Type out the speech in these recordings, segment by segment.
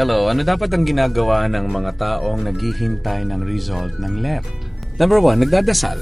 Hello, ano dapat ang ginagawa ng mga taong naghihintay ng result ng LEP? Number one, nagdadasal.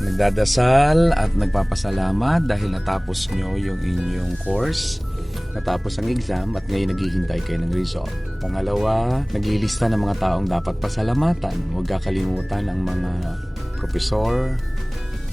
Nagdadasal at nagpapasalamat dahil natapos nyo yung inyong course, natapos ang exam at ngayon naghihintay kayo ng result. Pangalawa, naglilista ng mga taong dapat pasalamatan. Huwag kakalimutan ang mga profesor,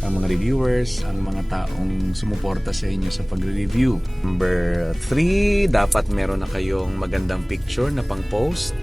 ang mga reviewers, ang mga taong sumuporta sa inyo sa pagre-review. Number 3, dapat meron na kayong magandang picture na pang-post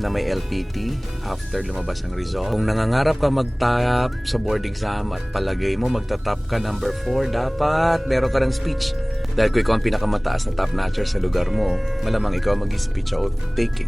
na may LPT after lumabas ang result. Kung nangangarap ka mag-top sa board exam at palagay mo magta-top ka number 4, dapat meron ka ng speech. Dahil kung ikaw ang pinakamataas na top notcher sa lugar mo, malamang ikaw mag-speech out taking.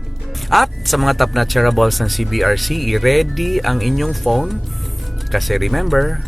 At sa mga top notcherables ng CBRC, i-ready ang inyong phone kasi remember,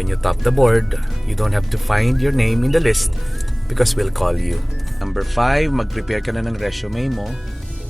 when you top the board, you don't have to find your name in the list because we'll call you. Number 5, mag-prepare ka na ng resume mo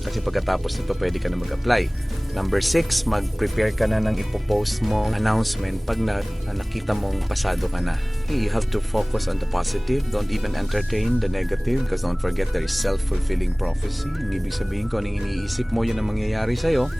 kasi pagkatapos nito pwede ka na mag-apply. Number 6, mag-prepare ka na ng ipopost mong announcement pag na, na nakita mong pasado ka na. You have to focus on the positive. Don't even entertain the negative because don't forget there is self-fulfilling prophecy. Ang ibig sabihin ko, anong iniisip mo, yun ang mangyayari sa'yo.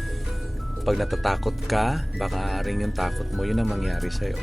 Pag natatakot ka, baka rin yung takot mo, yun ang mangyayari sa'yo.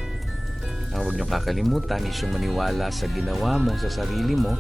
Ang huwag niyong kakalimutan is yung maniwala sa ginawa mo, sa sarili mo.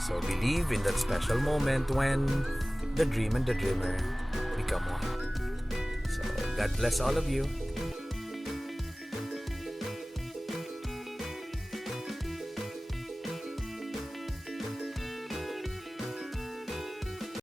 So believe in that special moment when the dream and the dreamer become one. So God bless all of you.